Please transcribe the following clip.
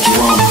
drama.